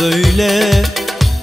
böyle.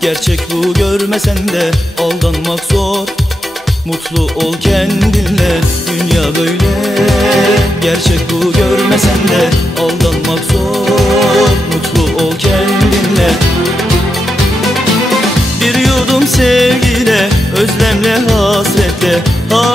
Gerçek bu görmesen de aldanmak zor. Mutlu ol kendinle dünya böyle. Gerçek bu görmesen de aldanmak zor. Mutlu ol kendinle. Bir yudum sevgiyle özlemle hasretle. hasretle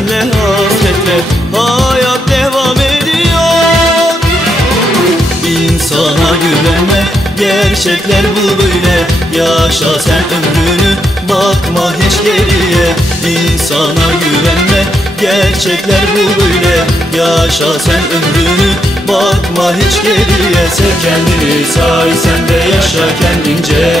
güvenme Gerçekler bu böyle. Yaşa sen ömrünü Bakma hiç geriye. İnsana güvenme Gerçekler bu böyle. Yaşa sen ömrünü Bakma hiç geriye. Sev kendini say sen de yaşa kendince.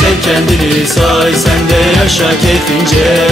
Sev kendini say sen de yaşa keyfince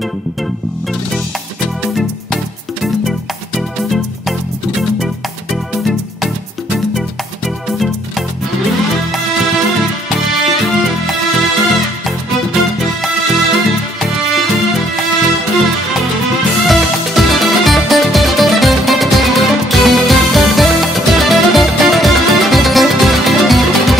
Dünya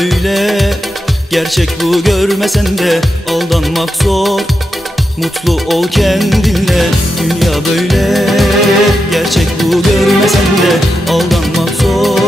böyle. Gerçek bu görmesen de aldanmak zor. Mutlu ol kendinle Dünya böyle. Gerçek bu görmesen de aldanmak zor.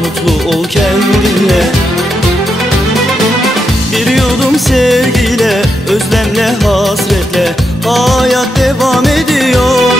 Mutlu ol kendinle. Bir yudum sevgiyle Özlemle hasretle. Hayat devam ediyor.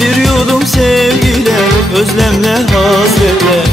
Bir yudum sevgiyle, özlemle, hasretle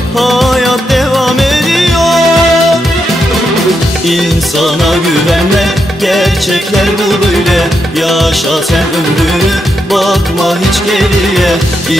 İnsana güvenme, gerçekler bu böyle. Yaşa sen ömrünü, bakma hiç geriye.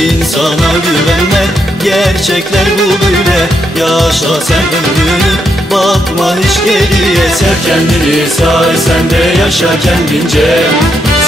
İnsana güvenme, gerçekler bu böyle. Yaşa sen ömrünü, bakma hiç geriye. Sev kendini say sen de yaşa kendince.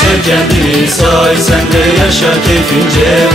Sev kendini say sen de yaşa keyfince.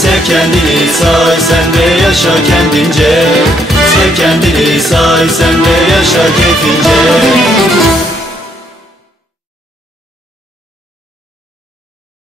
Sev kendini say sen de yaşa kendince. Sev kendini say sen de yaşa keyfince